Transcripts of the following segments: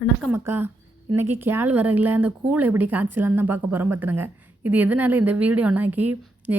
வணக்கம் அக்கா. இன்றைக்கி கேள் வரகில் அந்த கூழ் எப்படி காய்ச்சலான்னு தான் பார்க்க போகிறோம் பார்த்துருங்க. இது எதனால இந்த வீடியோனாக்கி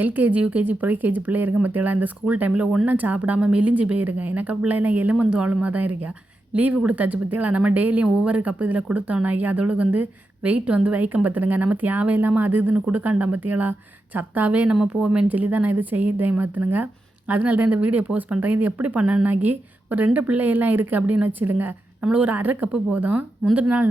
எல்கேஜி யூகேஜி ப்ரீகேஜி பிள்ளை இருக்க பார்த்தீங்களா இந்த ஸ்கூல் டைமில் ஒன்றும் சாப்பிடாம மெலிஞ்சு போயிருங்க. எனக்கு பிள்ளைலாம் எலுமந்து தான் இருக்கா. லீவு கொடுத்தாச்சு பார்த்தீங்களா நம்ம டெய்லியும் ஒவ்வொரு கப்பு இதில் கொடுத்தோம்னாக்கி அதோடு வந்து வெயிட் வந்து வைக்கம் பார்த்துருங்க. நம்ம தேவையில்லாமல் அது இதுன்னு கொடுக்காண்டாம் பார்த்தீங்களா சத்தாவே நம்ம போவோமேன்னு சொல்லி தான் நான் இது செய்தேன் பார்த்துனுங்க அதனால தான் இந்த வீடியோ போஸ்ட் பண்ணுறேன் இது எப்படி பண்ணனாக்கி ஒரு ரெண்டு பிள்ளையெல்லாம் இருக்குது அப்படின்னு வச்சுடுங்க நம்மளுக்கு ஒரு அரை கப்பு போதும். முந்தின நாள்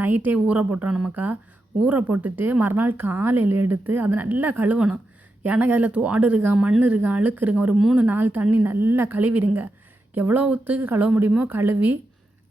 நைட்டே ஊற போட்டுறோம் நமக்கா. ஊற போட்டுட்டு மறுநாள் காலையில் எடுத்து அதை நல்லா கழுவணும். எனக்கு அதில் தோடு இருக்கா மண் இருக்கா அழுக்கு இருக்கா ஒரு மூணு நாள் தண்ணி நல்லா கழுவிடுங்க. எவ்வளோ ஊற்றுக்கு கழுவ முடியுமோ கழுவி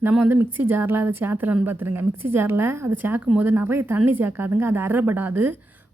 நம்ம வந்து மிக்ஸி ஜாரில் அதை சேர்த்துறோன்னு பார்த்துருங்க. மிக்ஸி ஜாரில் அதை சேர்க்கும் போது நிறைய தண்ணி சேர்க்காதுங்க. அது அரைப்படாது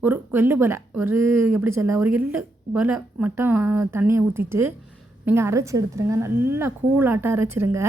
ஒரு எள்ளு போல் ஒரு எப்படி சொல்ல ஒரு எள்ளு போல் மட்டும் தண்ணியை ஊற்றிட்டு நீங்கள் அரைச்சி எடுத்துருங்க. நல்லா கூலாட்டம் அரைச்சிருங்க.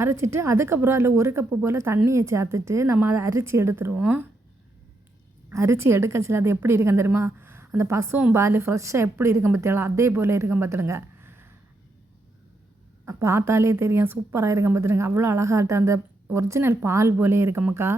அரைச்சிட்டு அதுக்கப்புறம் அதில் ஒரு கப்பு போல் தண்ணியை சேர்த்துட்டு நம்ம அதை அரிச்சு எடுத்துருவோம். அரிச்சு எடுக்கச்சில் அது எப்படி இருக்கும் தெரியுமா? அந்த பசுவும் பால் ஃப்ரெஷ்ஷாக எப்படி இருக்கும் பார்த்திங்களா? அதே போல் இருக்கும் பார்த்துடுங்க. பார்த்தாலே தெரியும் சூப்பராக இருக்கும் பார்த்துடுங்க. அவ்வளோ அழகாட்ட அந்த ஒரிஜினல் பால் போலே இருக்கமுக்கா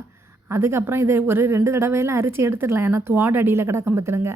அதுக்கப்புறம் இதை ஒரு ரெண்டு தடவையெல்லாம் அரிச்சு எடுத்துடலாம். ஏன்னா துவாடடியில் அடியில் கிடக்கும் பார்த்துடுங்க.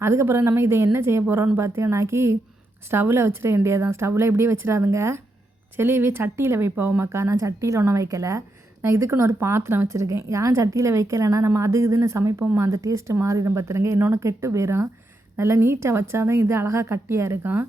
அதுக்கப்புறம் நம்ம இதை என்ன செய்ய போகிறோம்னு பார்த்தீங்கன்னாக்கி ஸ்டவ்வில் வச்சிட வேண்டியதான் ஸ்டவ்வில் இப்படியே வச்சிடாதுங்க. செலியவே சட்டியில் வைப்போம். அக்கா நான் சட்டியில் ஒன்றும் வைக்கலை. நான் இதுக்குன்னு ஒரு பாத்திரம் வச்சுருக்கேன். ஏன் சட்டியில் வைக்கலைன்னா நம்ம அது இதுன்னு சமைப்போம்மா அந்த டேஸ்ட்டு மாறிடும் பார்த்துருங்க இன்னொன்று கெட்டு போயிடும் நல்லா நீட்டாக வச்சாதான் இது அழகாக கட்டியாக இருக்கும்.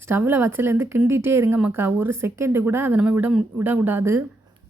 ஸ்டவ்வில் வச்சலேருந்து கிண்டிகிட்டே இருங்க மக்கா ஒரு செகண்டு கூட அதை நம்ம விட விடக்கூடாது.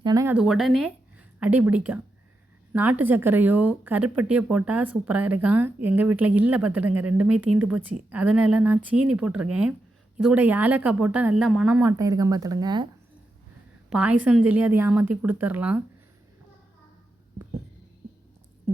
ஏன்னா அது உடனே அடி பிடிக்கும். நாட்டு சர்க்கரையோ கருப்பட்டியோ போட்டால் சூப்பராக இருக்கும். எங்கள் வீட்டில் இல்லை பார்த்துடுங்க ரெண்டுமே தீந்து போச்சு. அதனால் நான் சீனி போட்டிருக்கேன். இது கூட ஏலக்காய் போட்டால் நல்லா மனமாட்டம் இருக்க பார்த்துடுங்க. பாயசம் சொல்லி அதை ஏமாற்றி கொடுத்துர்லாம்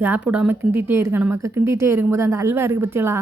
கேப் விடாமல் கிண்டிகிட்டே இருக்கணும் நமக்கு கிண்டிகிட்டே இருக்கும்போது அந்த அல்வா இருக்குது பற்றியலா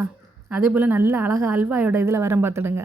அதே போல் நல்ல அழகாக அல்வாயோட இதில் வரம் பார்த்துடுங்க.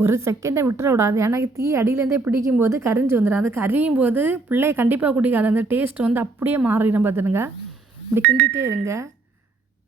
ஒரு செகண்டை விட்டுற விடாது. ஏன்னா தீ அடியிலேருந்தே பிடிக்கும்போது கரிஞ்சு வந்துடும் அது கரியும் போது பிள்ளைய கண்டிப்பாக குடிக்காது. அந்த டேஸ்ட் வந்து அப்படியே மாறிடும் பார்த்துடுங்க. இப்படி கிண்டிகிட்டே இருங்க.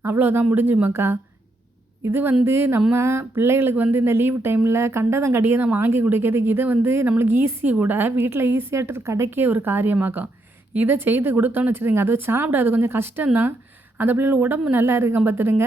அவ்வளோதான் முடிஞ்சுமாக்கா இது வந்து நம்ம பிள்ளைகளுக்கு வந்து இந்த லீவு டைமில் கண்டதம் கடியதம் வாங்கி குடிக்கிறதுக்கு இதை வந்து நம்மளுக்கு ஈஸி கூட வீட்டில் ஈஸியாட்டு கிடைக்க ஒரு காரியமாக்கும். இதை செய்து கொடுத்தோன்னு வச்சுருங்க அது சாப்பிடாது கொஞ்சம் கஷ்டம்தான். அந்த பிள்ளைகள் உடம்பு நல்லா இருக்கும் பார்த்துருங்க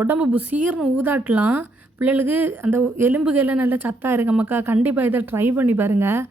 உடம்பு புசீர்னு ஊதாட்டலாம். பிள்ளைகளுக்கு அந்த எலும்புகளில் நல்லா சத்தாக இருக்கமாக்கா கண்டிப்பாக இதை ட்ரை பண்ணி பாருங்கள்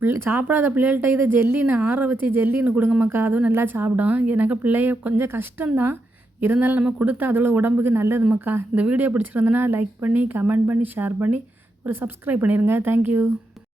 பிள்ளை சாப்பிடாத பிள்ளைகள்கிட்ட இதை ஜெல்லின்னு ஆற வச்சு ஜெல்லின்னு கொடுங்கம்மாக்கா அதுவும் நல்லா சாப்பிடும். எனக்கு பிள்ளைய கொஞ்சம் கஷ்டம்தான். இருந்தாலும் நம்ம கொடுத்தா அதோட உடம்புக்கு நல்லது மக்கா. இந்த வீடியோ பிடிச்சிருந்தனா லைக் பண்ணி கமெண்ட் பண்ணி ஷேர் பண்ணி ஒரு சப்ஸ்கிரைப் பண்ணிடுங்க தேங்க்யூ